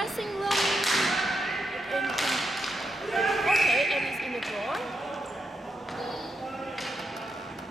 dressing room. In, in, okay, and it's in the drawer.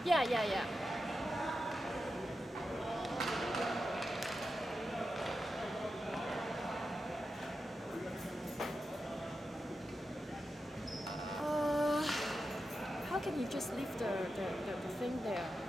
Yeah, yeah, yeah. Uh, how can you just leave the, the, the, the thing there?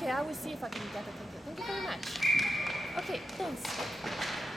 Okay. I will see if I can get the ticket. Thank you very much. Okay, thanks.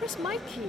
Where's Mikey?